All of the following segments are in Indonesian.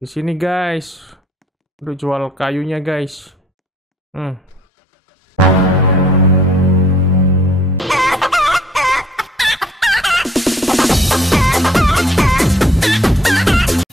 Di sini guys. Udah jual kayunya guys. Hmm.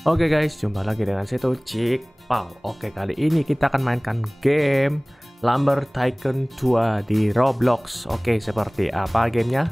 Oke guys, jumpa lagi dengan saya Cik Pau. Oke, kali ini kita akan mainkan game Lumber Tycoon 2 di Roblox. Oke, seperti apa gamenya?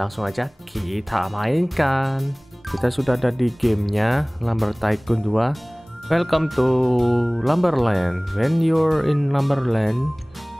Langsung aja kita mainkan. Kita sudah ada di gamenya Lumber Tycoon 2. Welcome to Lumberland. When you're in Lumberland,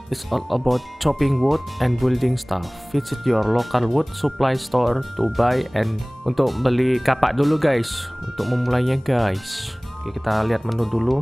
it's all about chopping wood and building stuff. Visit your local wood supply store to buy and untuk beli kapak dulu guys. Untuk memulainya guys. Oke, kita lihat menu dulu.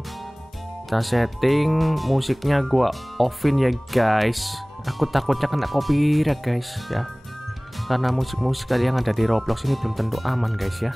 Kita setting musiknya gua offin ya guys. Aku takutnya kena copyright guys ya. Karena musik-musik yang ada di Roblox ini belum tentu aman guys ya.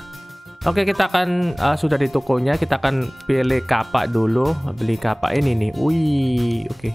Oke kita akan uh, sudah di tokonya kita akan pilih kapak dulu beli kapak ini nih. Wih oke.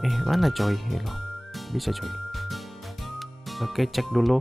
Eh mana coy ini loh bisa coy. Oke cek dulu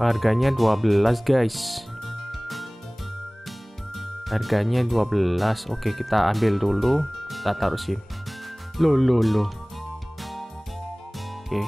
harganya 12 guys. Harganya 12. Oke kita ambil dulu kita taruh sini. Loh loh loh. Oke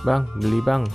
Bang, beli bang.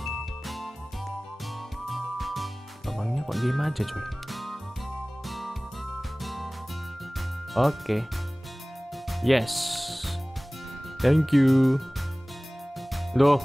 Kok diem aja coy. Oke. Yes. Thank you. Loh.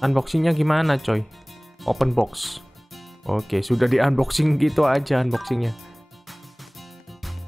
Unboxingnya gimana coy? Open box. Oke, sudah di unboxing gitu aja unboxingnya.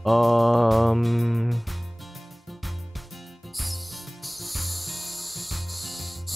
Um,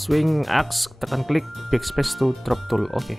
swing axe tekan klik backspace to drop tool oke. Okay.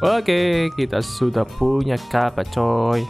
oke okay, kita sudah punya kapak coy.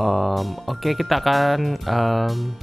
Um, oke okay, kita akan um,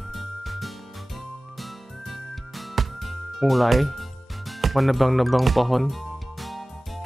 mulai menebang-nebang pohon.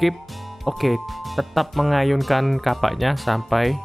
Keep oke okay, tetap mengayunkan kapaknya sampai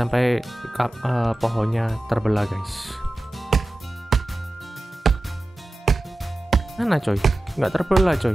sampai kap, uh, pohonnya terbelah guys Mana coy? Nggak terbelah coy.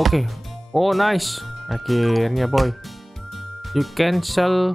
Oke. Okay. Oh nice. Akhirnya boy. You can sell.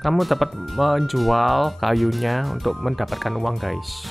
Kamu dapat menjual kayunya untuk mendapatkan uang guys.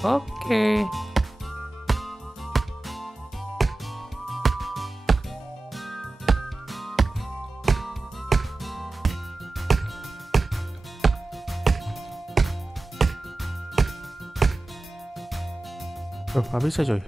Oke. Okay. Nggak bisa coy.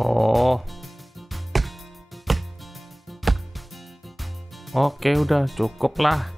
Oh. Oke, udah cukup lah.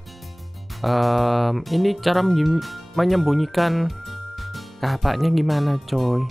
Um, ini cara menyembunyikan kapaknya gimana, coy?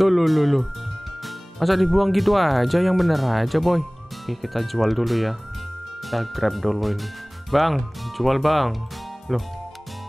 Loh, loh, loh, loh. Masa dibuang gitu aja, yang bener aja, boy. Oke, kita jual dulu ya. Kita grab dulu ini. Bang, jual bang. Loh,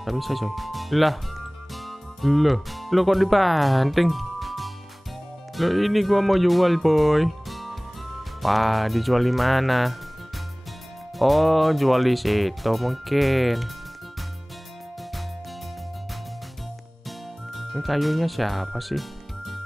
tak bisa coy. Lah. Loh, lo kok dibanting? Loh, ini gua mau jual, boy. Wah, dijual di mana? Oh, jual di situ mungkin. Ini kayunya siapa sih?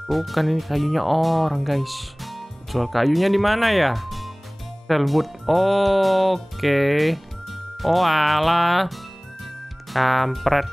Bukan ini kayunya orang, guys. Jual kayunya di mana ya? Selwood. Oke. Okay. Oh alah. Kampret.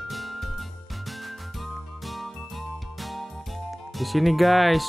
Di sini guys.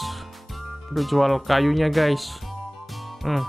Udah jual kayunya guys. Hmm.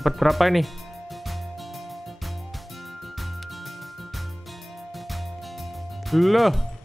Dapat berapa ini? Loh.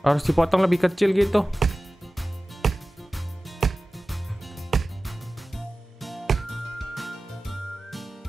harus dipotong lebih kecil gitu.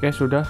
Oke sudah.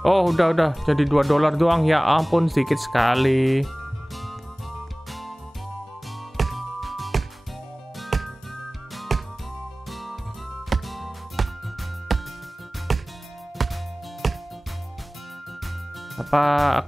Oh udah udah. Jadi 2 dolar doang. Ya ampun sedikit sekali.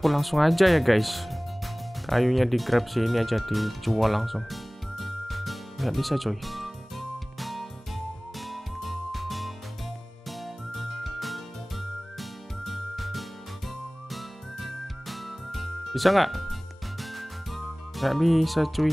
Aku langsung aja ya, guys? Kayunya di grab sini aja dijual langsung. Nggak bisa, coy. Bisa nggak? Nggak bisa cuy.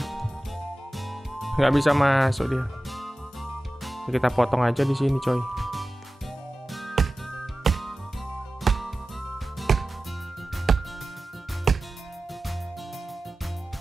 Nggak bisa masuk dia. Kita potong aja di sini coy.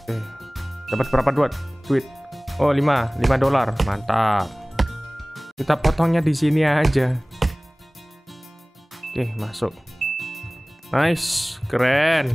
Oke. Dapat berapa duit? Duit. Oh, 5, 5 dolar. Mantap. Kita potongnya di sini aja. Oke, masuk. Nice, keren.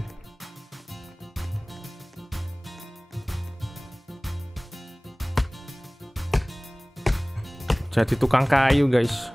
jadi tukang kayu guys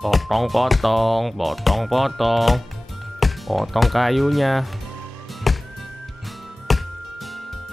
potong potong potong potong potong kayunya.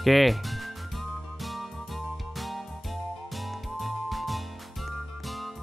Oke.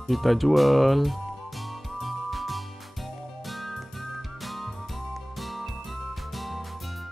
Kita jual.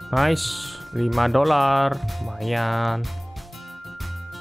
Nice 5 dolar. Lumayan.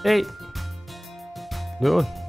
Hey. Duh.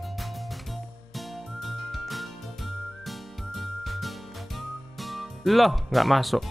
Loh, nggak masuk.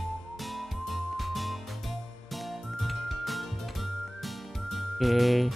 Oke.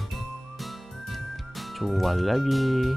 Jual lagi.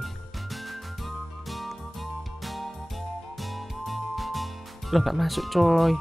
Loh, nggak masuk, coy.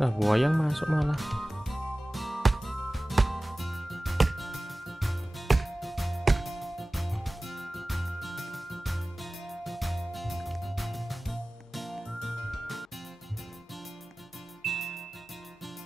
Nah, buaya yang masuk malah.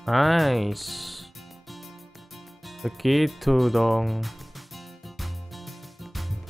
Nice. Begitu dong.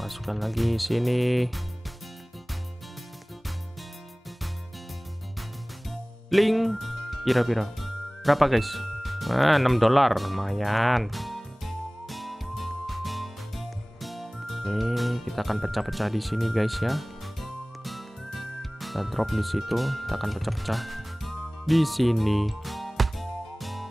Masukkan lagi sini. Link. Pira-pira. Berapa guys? Nah, 6 dolar, lumayan. Ini kita akan pecah-pecah di sini guys ya. Kita drop di situ, kita akan pecah-pecah di sini.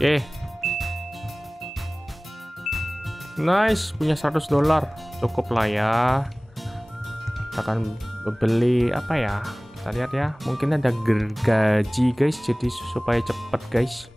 Okay. Nice, punya 100 dolar. Cukup lah ya. Kita akan beli apa ya? Kita lihat ya. Mungkin ada gergaji guys, jadi supaya cepet guys.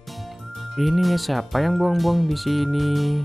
Ini ya siapa yang buang-buang di sini?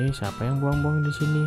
Eh, siapa yang buang-buang di sini?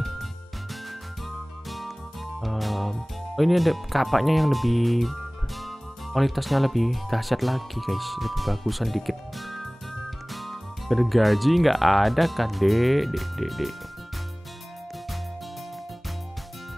Um, oh ini ada kapaknya yang lebih kualitasnya lebih dahsyat lagi guys, lebih bagusan dikit. Bergaji nggak ada kan, dek, dek, dek, dek.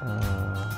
Uh,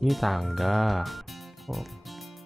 ini tangga. Oh,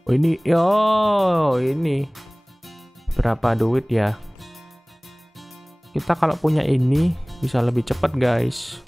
oh ini, oh ini berapa duit ya? Kita kalau punya ini bisa lebih cepat guys.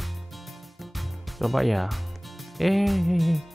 Coba ya. Eh.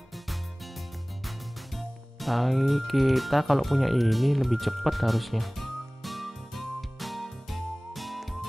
Eh, eh. Kita kalau punya ini lebih cepat harusnya.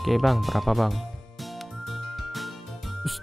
Oke bang, berapa bang?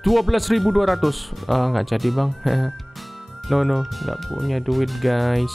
12.200 oh, nggak jadi bang no no nggak punya duit guys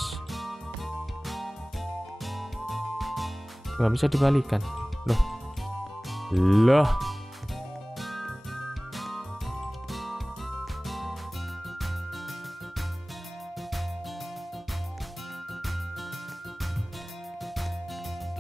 nggak bisa dibalikan loh loh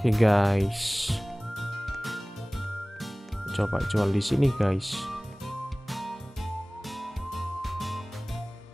Oke okay, guys. Coba jual di sini guys.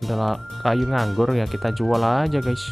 Udah kayu nganggur ya kita jual aja guys.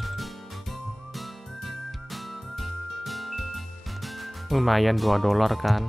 Lumayan 2 dolar kan.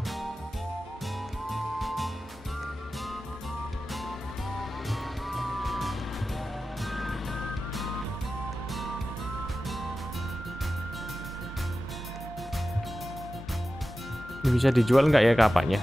Bisa dijual nggak ya kapaknya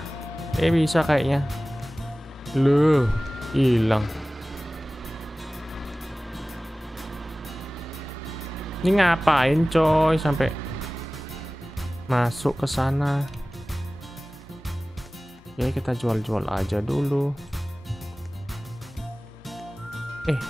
eh bisa kayaknya. Loh hilang. Ini ngapain coy sampai masuk ke sana? Ya kita jual-jual aja dulu. Eh.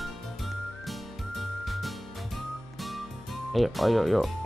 Ayo ayo ayo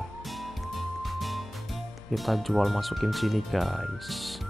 kita jual masukin sini guys.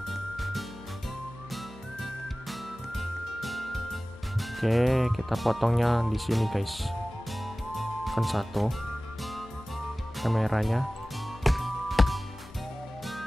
Oke kita potongnya di sini guys. Kan satu. Kameranya.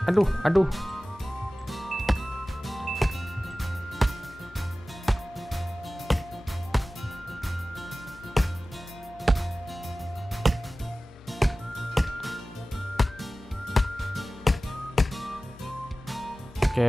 Aduh aduh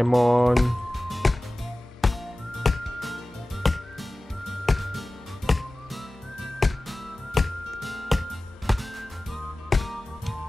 Pokemon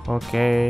Oke okay.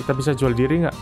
Kita bisa jual diri nggak?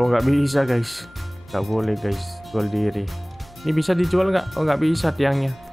Oh nggak bisa guys Nggak boleh guys Jual diri Ini bisa dijual nggak? Oh nggak bisa tiangnya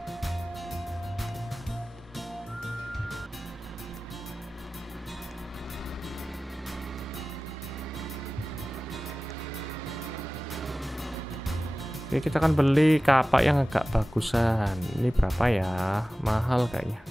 Oke, kita akan beli kapak yang agak bagusan. Ini berapa ya? Mahal kayaknya.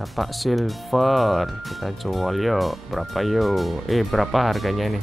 Kapak silver. Kita jual yuk. Berapa yuk? Eh, berapa harganya ini?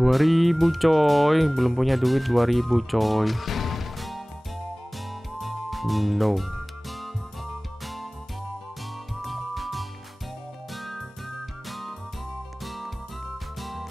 Dua ribu coy, belum punya duit dua ribu coy. No.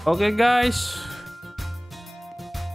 Oke okay guys,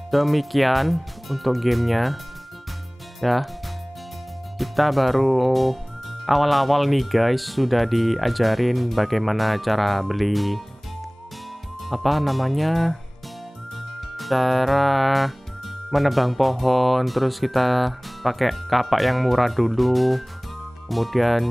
demikian untuk gamenya. Ya. Kita baru awal-awal nih guys, sudah diajarin bagaimana cara beli apa namanya, cara menebang pohon, terus kita pakai kapak yang murah dulu, kemudian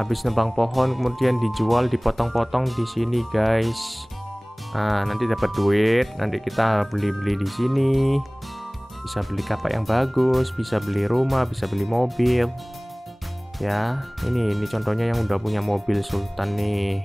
habis nebang pohon, kemudian dijual, dipotong-potong di sini guys Nah, nanti dapat duit, nanti kita beli-beli di sini. Bisa beli kapak yang bagus, bisa beli rumah, bisa beli mobil. Ya, ini ini contohnya yang udah punya mobil Sultan nih.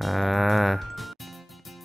Nah,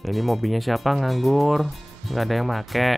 ini mobilnya siapa nganggur? Nggak ada yang make.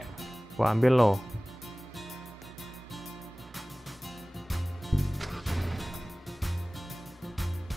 Gua ambil loh.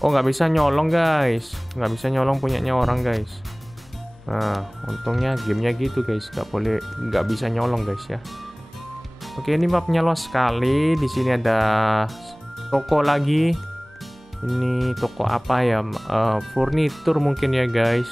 Oh nggak bisa nyolong guys, nggak bisa nyolong punyanya orang guys. Nah, untungnya gamenya gitu guys, nggak boleh, nggak bisa nyolong guys ya. Oke, ini mapnya luas sekali. Di sini ada toko lagi. Ini toko apa ya? Uh, furnitur mungkin ya guys.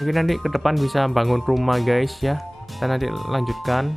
Mungkin nanti ke depan bisa bangun rumah guys ya. Kita nanti lanjutkan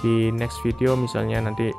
di next video misalnya nanti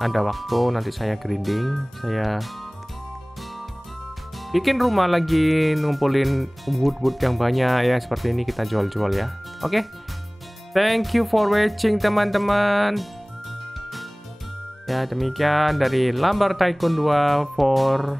ada waktu nanti saya grinding, saya bikin rumah lagi ngumpulin wood-wood yang banyak ya seperti ini kita jual-jual ya. Oke? Okay? thank you for watching teman-teman. Ya demikian dari Lambar Tycoon 2 for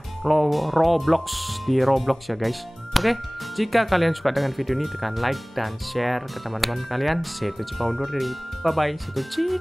Roblox di Roblox ya guys. Oke? Okay? jika kalian suka dengan video ini tekan like dan share ke teman-teman kalian. Saya Tuci undur dari bye bye saya Tuci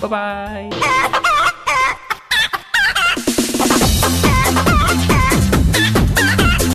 bye bye